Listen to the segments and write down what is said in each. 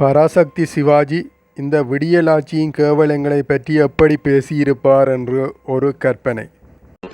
பராசக்தி சிவாஜி இந்த விடியலாட்சியின் கேவலங்களை பற்றி எப்படி பேசியிருப்பார் என்று ஒரு கற்பனை.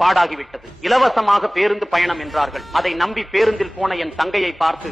பாடாகிவிட்டது. இலவசமாக பேருந்து பயணம் என்றார்கள். அதை நம்பி பேருந்தில் போன என் தங்கையை பார்த்து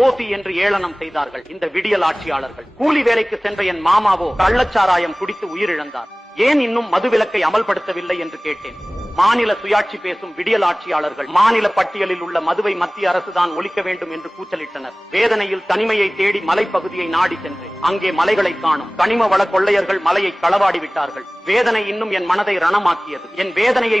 ஓசி என்று ஏளனம் செய்தார்கள் இந்த விடியல் ஆட்சியாளர்கள் கூலி வேலைக்கு சென்ற என் மாமாவோ கள்ளச்சாராயம் குடித்து உயிரிழந்தார். ஏன் இன்னும் மதுவிலக்கை அமல்படுத்தவில்லை என்று கேட்டேன். மாநில சுயாட்சி பேசும் விடியல் ஆட்சியாளர்கள் மாநில பட்டியலில் உள்ள மதுவை மத்திய அரசுதான் ஒழிக்க வேண்டும் என்று கூச்சலிட்டனர். வேதனையில் தனிமையை தேடி மலைப்பகுதியை நாடி சென்றேன் அங்கே மலைகளை காணும் கனிம வள கொள்ளையர்கள் மலையை களவாடி விட்டார்கள் வேதனை இன்னும் என் மனதை ரணமாக்கியது. என் வேதனையை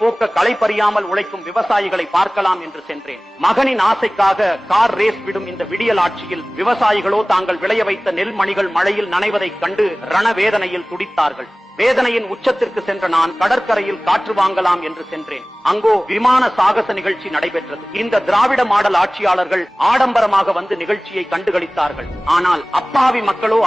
போக்க களைப்பறியாமல் உழைக்கும் விவசாயிகளை பார்க்கலாம் என்று சென்றேன். மகனின் ஆசைக்காக கார் ரேஸ் விடும் இந்த விடியல் ஆட்சியில் விவசாயிகளோ தாங்கள் விளைய வைத்த நெல் மணிகள் மழையில் நனைவதைக் கண்டு ரணவேதனையில் துடித்தார்கள். வேதனையின் உச்சத்திற்கு சென்ற நான் கடற்கரையில் காற்று வாங்கலாம் என்று சென்றேன். அங்கோ விமான சாகச நிகழ்ச்சி நடைபெற்றது. இந்த திராவிட மாடல் ஆட்சியாளர்கள் ஆடம்பரமாக வந்து நிகழ்ச்சியை கண்டுகளித்தார்கள். ஆனால் அப்பாவி மக்களோ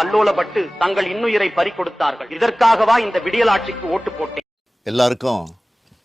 அல்லோலப்பட்டு தங்கள் இன்னுயிரை பறிகொடுத்தார்கள். இதற்காகவா இந்த விடியல் ஆட்சிக்கு ஓட்டு போட்டேன். எல்லாருக்கும்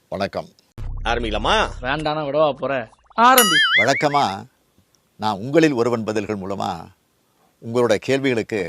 வணக்கம். ஆரம்பிக்கலாமா? வேண்டானா விடவா போற? ஆரம்பி. வழக்கமா நான் உங்களில் ஒருவன் பதில்கள் மூலமா உங்களோட கேள்விகளுக்கு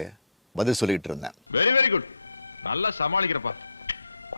பதில் சொல்லிட்டு இருந்தேன். வெரி வெரி குட் நல்லா சமாளிக்கிறப்பா.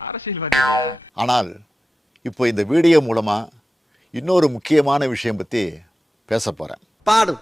அரசியல்வாதி. ஆனால் இப்போ இந்த வீடியோ மூலமா இன்னொரு முக்கியமான விஷயம் பற்றி பேச போகிறேன் பாடும்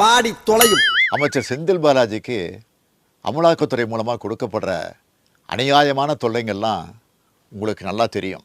பாடி தொலையும். அமைச்சர் செந்தில் பாலாஜிக்கு அமலாக்கத்துறை மூலமாக கொடுக்கப்படுற அநியாயமான தொல்லைங்கள்லாம் உங்களுக்கு நல்லா தெரியும்.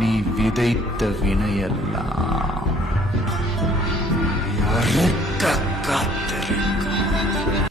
நீ விதைத்த வினையெல்லாம்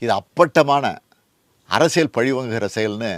இது அப்பட்டமான அரசியல் பழிவாங்குகிற செயல்னு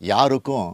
யாருக்கும்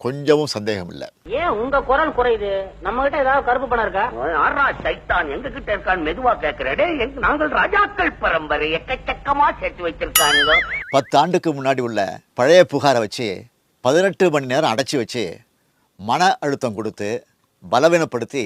கொஞ்சமும் சந்தேகம் இல்லை. ஏன் உங்க குரல் குறையுது? நம்ம கிட்ட ஏதாவது கருப்பு பணம் இருக்கா? ஆறா சைத்தான் எங்க கிட்ட இருக்கான்னு மெதுவா கேக்குறடே எங்க நாங்கள் ராஜாக்கள் பரம்பரை எக்கச்சக்கமா சேர்த்து வச்சிருக்காங்க பத்து ஆண்டுக்கு முன்னாடி உள்ள பழைய புகாரை வச்சு பதினெட்டு மணி நேரம் அடைச்சி வச்சு மன அழுத்தம் கொடுத்து பலவீனப்படுத்தி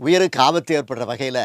உயிருக்கு ஆபத்து ஏற்படுற வகையில்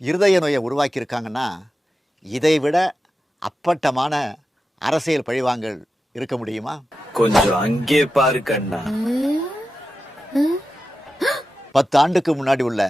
இருதய நோயை உருவாக்கியிருக்காங்கன்னா இதை விட அப்பட்டமான அரசியல் பழிவாங்கல் இருக்க முடியுமா? கொஞ்சம் அங்கே பாரு கண்ணா. பத்து ஆண்டுக்கு முன்னாடி உள்ள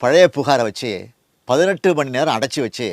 பழைய புகாரை வச்சு பதினெட்டு மணி நேரம் அடைச்சி வச்சு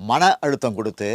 மன அழுத்தம் கொடுத்து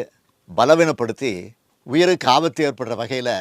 பலவீனப்படுத்தி உயிருக்கு ஆபத்து ஏற்படுற வகையில்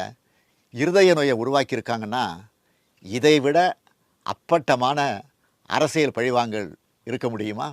இருதய நோயை உருவாக்கியிருக்காங்கன்னா இதை விட அப்பட்டமான அரசியல் பழிவாங்கல் இருக்க முடியுமா?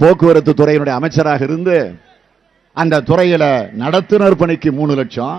போக்குவரத்து துறையினுடைய அமைச்சராக இருந்து அந்த துறையில நடத்துனர் பணிக்கு மூணு லட்சம்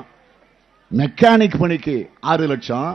மெக்கானிக் பணிக்கு ஆறு லட்சம்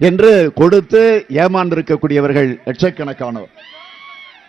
என்று கொடுத்து ஏமாந்திருக்கக்கூடியவர்கள் லட்சக்கணக்கானவர்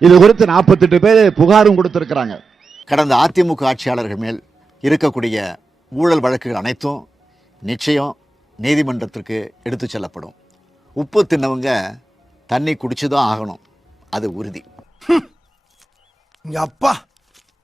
இது குறித்து நாற்பத்தெட்டு பேர் புகாரும் கொடுத்திருக்கிறாங்க. கடந்த அதிமுக ஆட்சியாளர்கள் மேல் இருக்கக்கூடிய ஊழல் வழக்குகள் அனைத்தும் நிச்சயம் நீதிமன்றத்திற்கு எடுத்து செல்லப்படும். உப்பு தின்னவங்க தண்ணி குடிச்சு தான் ஆகணும். அது உறுதி. அப்பா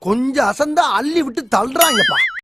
கொஞ்சம் அசந்தா அள்ளி விட்டு தள்ளுறாங்கப்பா.